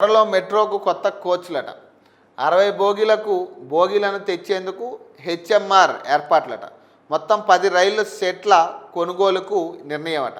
త్వరలో మెట్రోకు కొత్త కోచ్లట. అరవై బోగీలకు బోగీలను తెచ్చేందుకు హెచ్ఎంఆర్ ఏర్పాట్లట. మొత్తం పది రైళ్ళ సెట్ల కొనుగోలుకు నిర్ణయమట.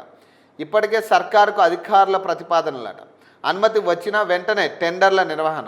ఇప్పటికే సర్కారుకు అధికారుల ప్రతిపాదనలట. అనుమతి వచ్చిన వెంటనే టెండర్ల నిర్వహణ.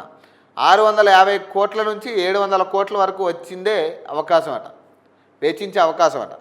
ఆరు వందల యాభై కోట్ల నుంచి ఏడు వందల కోట్ల వరకు వచ్చిందే అవకాశం అట వెచ్చించే అవకాశం అట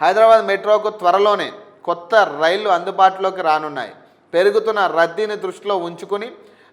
హైదరాబాద్ మెట్రోకు త్వరలోనే కొత్త రైళ్ళు అందుబాటులోకి రానున్నాయి. పెరుగుతున్న రద్దీని దృష్టిలో ఉంచుకుని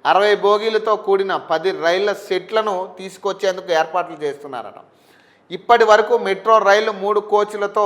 అరవై బోగీలతో కూడిన పది రైళ్ళ సెట్లను తీసుకొచ్చేందుకు ఏర్పాట్లు చేస్తున్నారట. ఇప్పటి వరకు మెట్రో రైలు మూడు కోచ్లతో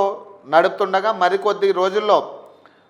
నడుపుతుండగా మరికొద్ది రోజుల్లో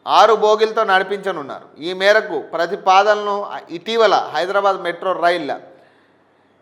ఆరు బోగీలతో నడిపించనున్నారు. ఈ మేరకు ప్రతిపాదనను ఇటీవల హైదరాబాద్ మెట్రో రైళ్ళ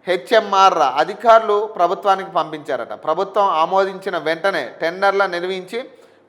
హెచ్ఎంఆర్ అధికారులు ప్రభుత్వానికి పంపించారట. ప్రభుత్వం ఆమోదించిన వెంటనే టెండర్ల నిర్వహించి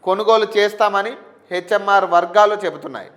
కొనుగోలు చేస్తామని హెచ్ఎంఆర్ వర్గాలు చెబుతున్నాయి.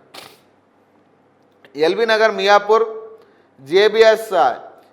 LB Nagar Miyapur JBS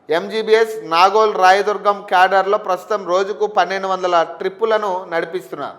MGBS Nagole Rayadurgam క్యాడర్లో ప్రస్తుతం రోజుకు పన్నెండు వందల ట్రిప్పులను నడిపిస్తున్నారు.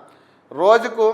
రోజుకు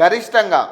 గరిష్టంగా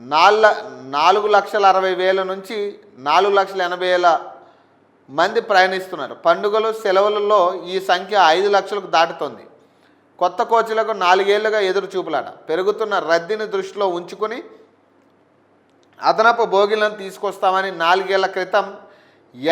నాలుగు నాలుగు లక్షల అరవై వేల నుంచి నాలుగు లక్షల ఎనభై వేల మంది ప్రయాణిస్తున్నారు. పండుగలు సెలవులలో ఈ సంఖ్య ఐదు లక్షలకు దాటుతోంది. కొత్త కోచ్లకు నాలుగేళ్ళుగా ఎదురు చూపులాట పెరుగుతున్న రద్దీని దృష్టిలో ఉంచుకుని అదనపు బోగిలను తీసుకొస్తామని నాలుగేళ్ళ క్రితం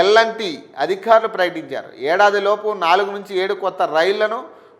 ఎల్ఎన్టీ అధికారులు ప్రకటించారు. ఏడాదిలోపు నాలుగు నుంచి ఏడు కొత్త రైళ్ళను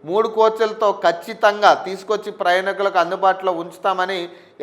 మూడు కోచ్లతో ఖచ్చితంగా తీసుకొచ్చి ప్రయాణికులకు అందుబాటులో ఉంచుతామని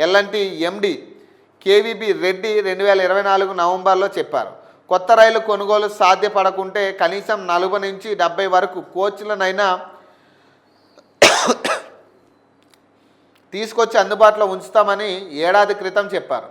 ఎల్ఎన్టీ ఎండి కేవీబీ రెడ్డి రెండు వేల ఇరవై నాలుగు నవంబర్లో చెప్పారు. కొత్త రైలు కొనుగోలు సాధ్యపడకుంటే కనీసం నలభై నుంచి డెబ్బై వరకు కోచ్లనైనా తీసుకొచ్చి అందుబాటులో ఉంచుతామని ఏడాది క్రితం చెప్పారు.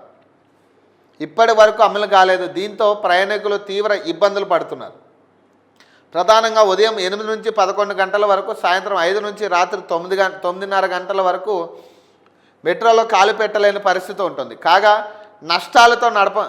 ఇప్పటి వరకు అమలు కాలేదు. దీంతో ప్రయాణికులు తీవ్ర ఇబ్బందులు పడుతున్నారు. ప్రధానంగా ఉదయం ఎనిమిది నుంచి పదకొండు గంటల వరకు సాయంత్రం ఐదు నుంచి రాత్రి తొమ్మిది గంట తొమ్మిదిన్నర గంటల వరకు మెట్రోలో కాలు పెట్టలేని పరిస్థితి ఉంటుంది. కాగా నష్టాలతో నడప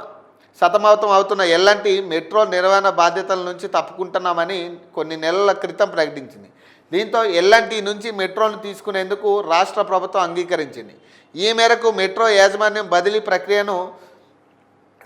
సతమతం అవుతున్న ఎల్లంటి మెట్రో నిర్వహణ బాధ్యతల నుంచి తప్పుకుంటున్నామని కొన్ని నెలల క్రితం ప్రకటించింది. దీంతో ఎల్లంటి నుంచి మెట్రోను తీసుకునేందుకు రాష్ట్ర ప్రభుత్వం అంగీకరించింది. ఈ మేరకు మెట్రో యాజమాన్యం బదిలీ ప్రక్రియను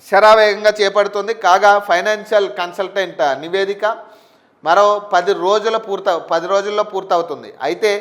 శరావేగంగా చేపడుతుంది. కాగా ఫైనాన్షియల్ కన్సల్టెంట్ నివేదిక మరో పది రోజుల పూర్త పది రోజుల్లో పూర్తవుతుంది. అయితే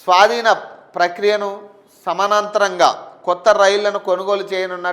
స్వాధీన ప్రక్రియను సమానాంతరంగా కొత్త రైళ్ళను కొనుగోలు చేయనున్నట్టు